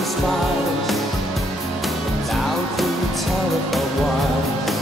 he smiles. Through the telephone wires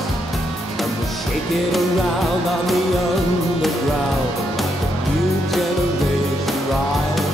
And shake it around on the underground. Like a new generation rise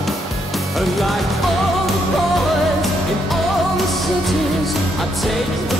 And like all the boys in all the cities I take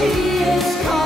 she is called.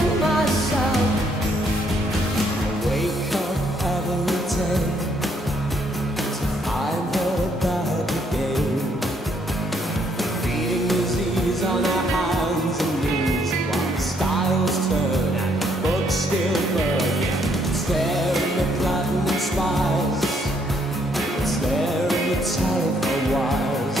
telephone wires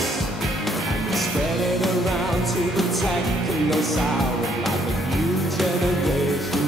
And spread it around to the techno sound Like a new generation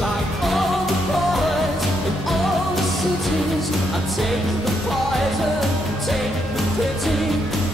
like all the boys in all the cities I take the poison, take the pity.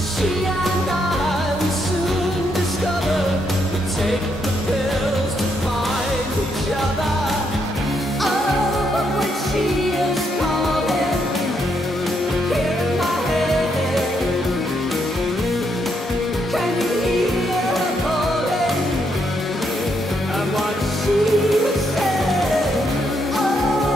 She and I will soon discover We take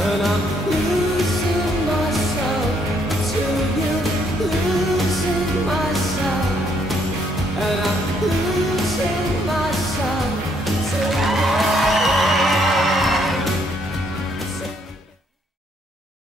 ölen